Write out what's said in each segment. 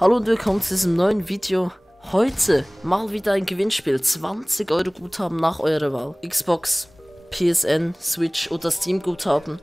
Hallo und willkommen zu diesem neuen Video. Heute mal wieder ein Gewinnspiel. 20 Euro Guthaben nach eurer Wahl. Xbox, PSN, Switch oder Steam Guthaben.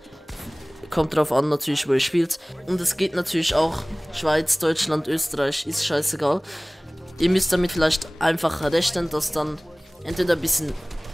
Kommt drauf an natürlich, wo ihr spielt. Und es geht natürlich auch Schweiz, Deutschland, Österreich, ist scheißegal. Ihr müsst damit vielleicht einfach rechnen, dass dann entweder ein bisschen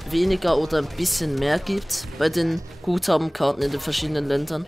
weniger oder ein bisschen mehr gibt bei den Guthabenkarten in den verschiedenen Ländern.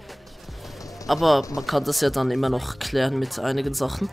Aber man kann das ja dann immer noch klären mit einigen Sachen.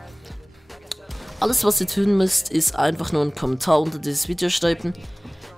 Alles was ihr tun müsst, ist einfach nur einen Kommentar unter dieses Video schreiben.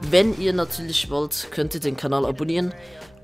Wenn ihr natürlich wollt, könnt ihr den Kanal abonnieren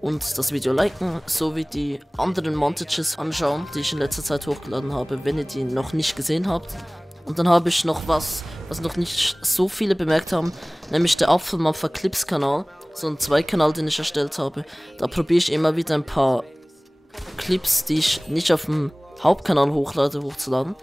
und das Video liken, sowie die anderen Montages anschauen, die ich in letzter Zeit hochgeladen habe, wenn ihr die noch nicht gesehen habt. Und dann habe ich noch was, was noch nicht so viele bemerkt haben, nämlich der Apfelmapfer Clips Kanal, so ein Zweikanal, den ich erstellt habe. Da probiere ich immer wieder ein paar Clips, die ich nicht auf dem Hauptkanal hochlade, hochzuladen.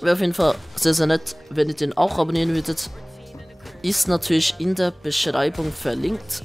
Wäre auf jeden Fall sehr, sehr nett, wenn ihr den auch abonnieren würdet. Ist natürlich in der Beschreibung verlinkt.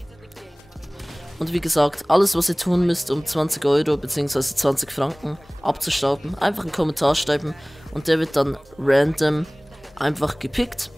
Und wie gesagt, alles was ihr tun müsst, um 20 Euro bzw. 20 Franken abzustauben, einfach einen Kommentar schreiben und der wird dann random einfach gepickt.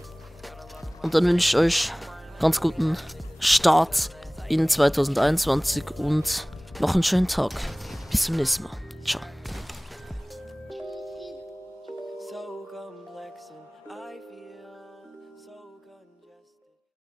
Und dann wünsche ich euch ganz guten Start in 2021 und noch einen schönen Tag. Bis zum nächsten Mal. Ciao.